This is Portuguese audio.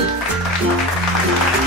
Obrigado.